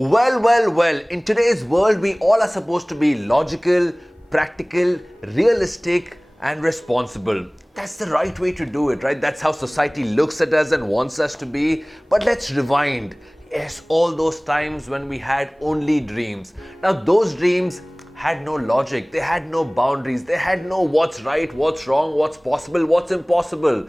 Well, well, well, in today's world, we all are supposed to be logical, practical, realistic, and responsible. That's the right way to do it, right? That's how society looks at us and wants us to be. But let's rewind. Yes, all those times when we had only dreams. Now, those dreams had no logic, they had no boundaries, they had no what's right, what's wrong, what's possible, what's impossible.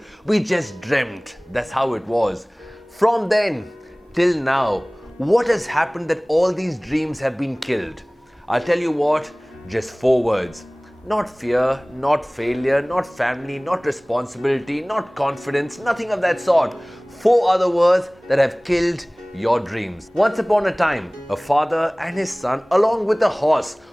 We just dreamt. That's how it was. From then till now, what has happened that all these dreams have been killed? I'll tell you what, just four words. Not fear, not failure, not family, not responsibility, not confidence, nothing of that sort. Four other words that have killed your dreams. Once upon a time, a father and his son, along with a horse,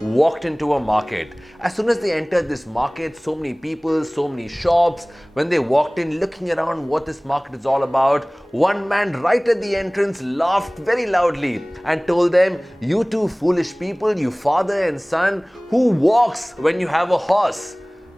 walked into a market. As soon as they entered this market, so many people, so many shops, when they walked in looking around what this market is all about, one man right at the entrance laughed very loudly and told them, You two foolish people, you father and son, who walks when you have a horse?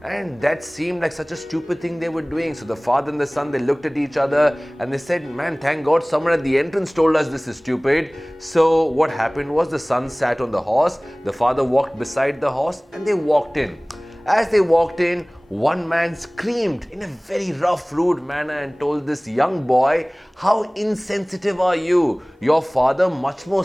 And that seemed like such a stupid thing they were doing. So the father and the son they looked at each other and they said, Man, thank God someone at the entrance told us this is stupid. So what happened was the son sat on the horse, the father walked beside the horse, and they walked in. As they walked in, one man screamed in a very rough, rude manner and told this young boy, How insensitive are you? Your father, much more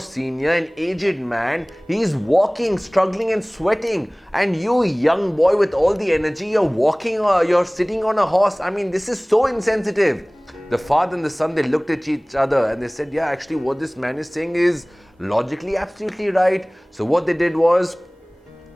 senior and aged man, he is walking, struggling, and sweating. And you, young boy, with all the energy, you're walking or uh, you're sitting on a horse. I mean, this is so insensitive. The father and the son, they looked at each other and they said, Yeah, actually, what this man is saying is logically absolutely right. So, what they did was,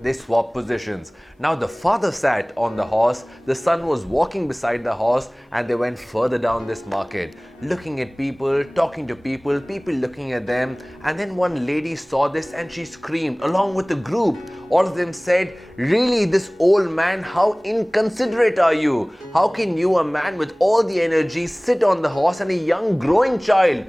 they swapped positions. Now the father sat on the horse, the son was walking beside the horse, and they went further down this market, looking at people, talking to people, people looking at them. And then one lady saw this and she screamed along with the group. All of them said, Really, this old man, how inconsiderate are you? How can you, a man with all the energy, sit on the horse and a young growing child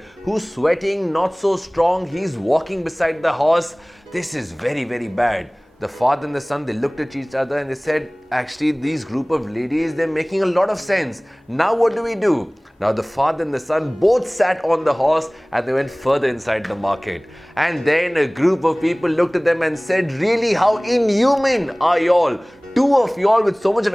who's sweating, not so strong, he's walking beside the horse? This is very, very bad the father and the son they looked at each other and they said actually these group of ladies they're making a lot of sense. Now what do we do? Now the father and the son both sat on the horse and they went further inside the market. And then a group of people looked at them and said really how inhuman are y'all? Two of y'all with so much of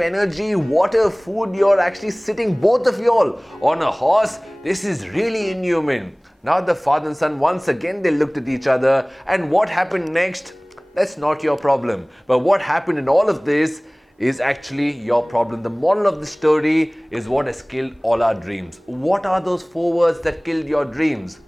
energy water food you're actually sitting both of y'all on a horse? This is really inhuman. Now the father and son once again they looked at each other and what happened next that's not your problem. But what happened in all of this is actually your problem. The moral of the story is what has killed all our dreams. What are those four words that killed your dreams?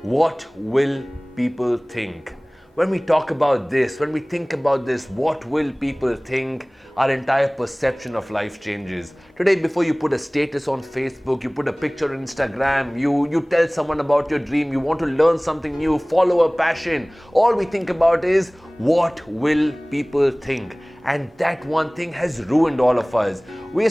What will people think? When we talk about this, when we think about this, what will people think? Our entire perception of life changes. Today, before you put a status on Facebook, you put a picture on Instagram, you, you tell someone about your dream, you want to learn something new, follow a passion, all we think about is what will people think? And that one thing has ruined all of us. We're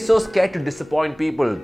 so scared to disappoint people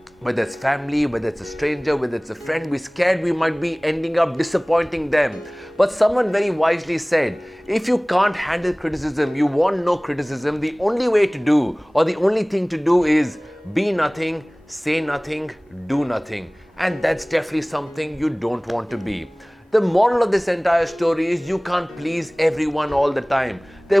whether it's family, whether it's a stranger, whether it's a friend, we're scared we might be ending up disappointing them. But someone very wisely said, if you can't handle criticism, you want no criticism, the only way to do, or the only thing to do is be nothing, say nothing, do nothing. And that's definitely something you don't want to be. The moral of this entire story is you can't please everyone all the time. There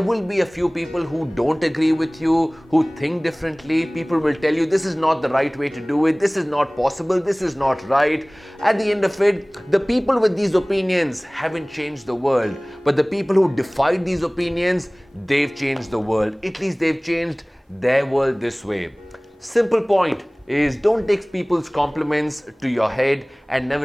will be a few people who don't agree with you, who think differently. People will tell you this is not the right way to do it, this is not possible, this is not right. At the end of it, the people with these opinions haven't changed the world, but the people who defied these opinions, they've changed the world. At least they've changed their world this way. Simple point is don't take people's compliments to your head and never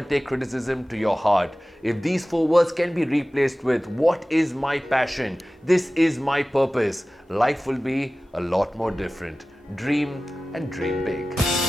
take criticism to your heart. If these four words can be replaced with what is my passion, this is my purpose, life will be a lot more different. Dream and dream big.